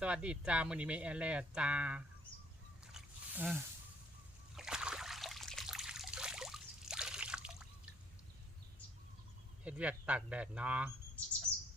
สวัสดีจ้ามือนี้ไม่แอลแลจ้าเฮ็ดเวียกตากแดดเนาะ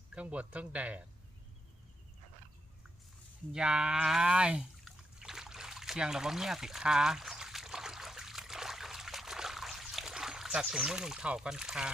เครื่องบดเครื่องแดด ยายเที่ยงเราบ่เมียสิคะจัดถุงมือถุงเข่ากันค่ะ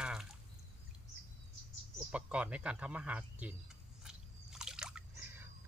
อุปกรณ์ในการทำอาหารกิน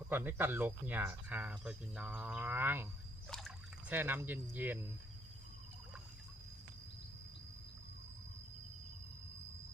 กรณ์ในการลกหยาค่ะไปพี่น้อง แช่น้ำเย็นๆ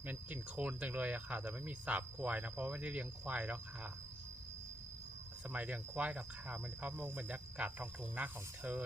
มันกลิ่นโคลนจังเลยอะค่ะ แต่ไม่มีสาบควายนะ เพราะไม่ได้เลี้ยงควายแล้วค่ะ สมัยเลี้ยงควายแล้วค่ะมันภาพมองบรรยากาศทองทุ่งหน้าของเธอ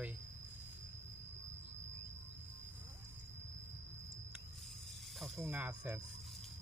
ท้องทุ่งนาแสน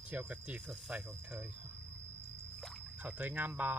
เขียวกระจีสดใสของเธอค่ะเขาเธองามบา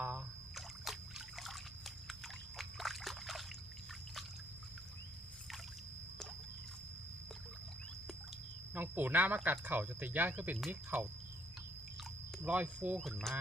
น้องปู่หน้ามากัดเข่าจะติย่าก็เป็นมีดเข่าร้อยฟูขึ้นมา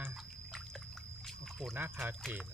น้องปู่หน้าคาเกต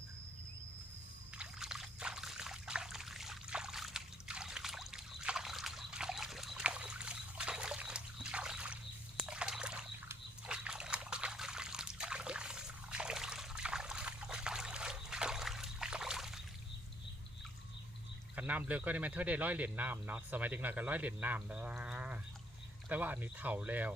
ขันน้ำเลือกก็ได้แมนเธอได้ร้อยเหรียญน้ำเนาะสมัยเด็กหน่อยก็ร้อยเหรียญน้ำนะ แต่ว่าอันนี้เถ่าแล้ว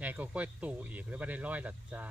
ยายก็ค่อยตู่อีกหรือว่าได้ร้อยหละจ้า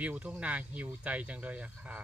วิวทุ่งนาฮิวใจจังเลยอะค่ะ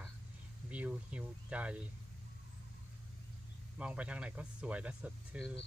วิวฮิวใจ มองไปทางไหนก็สวยและสดชื่น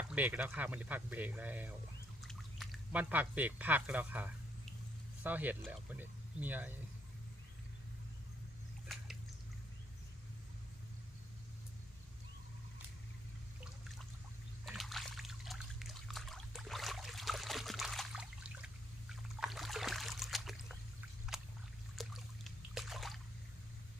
พักเบรกแล้วค่ะมันนี้พักเบรกแล้วมันพักเบรกพักแล้วค่ะเศร้าเห็ดแล้วคนนี้มียหาย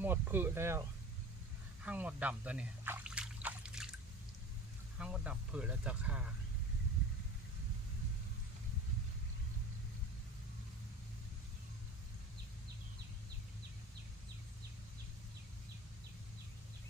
หมดผืแล้วห้างหมดดำตัวนี้างหมดดำผืแล้วจะค่ะ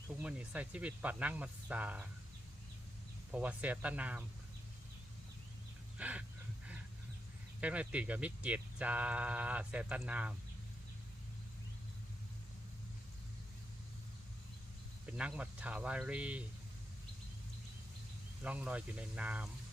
ทุกมือนี้ใส่ชีวิตปัดนั่งมัดสาเพราะว่าเสียตนามแค่หน่อยติดกับมิเกตจ้าเสียตนาม เป็นนักมัจฉาวารี ล่องลอยอยู่ในน้ำ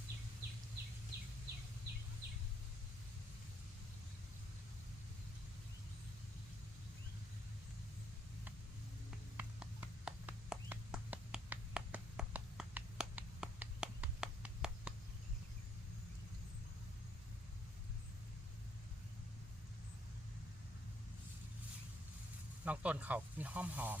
น้องต้นเขากินหอมหอม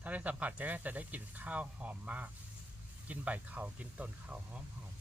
ถ้าได้สัมผัสก็จะได้กลิ่นข้าวหอมมาก กินใบเขากินต้นเขาหอมหอม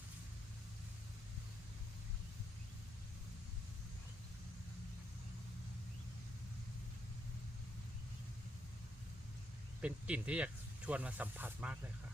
เป็นกลิ่นที่อยากชวนมาสัมผัสมากเลยค่ะ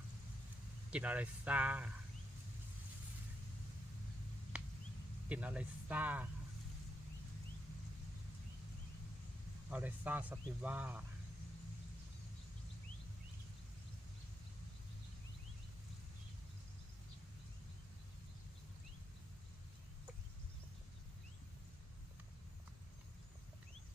กลิ่นอะไรซ่ากลิ่นอะไรซ่าค่ะ อเลซ่าสติว่า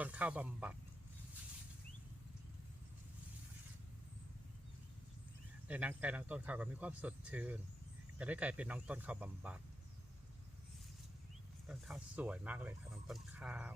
ต้นข้าวบำบัดในนังไก่นางต้นข้าวก็มีความสดชื่นก็ได้ไก่เป็นน้องต้นข้าวบำบัด ต้นข้าวสวยมากเลยค่ะน้องต้นข้าว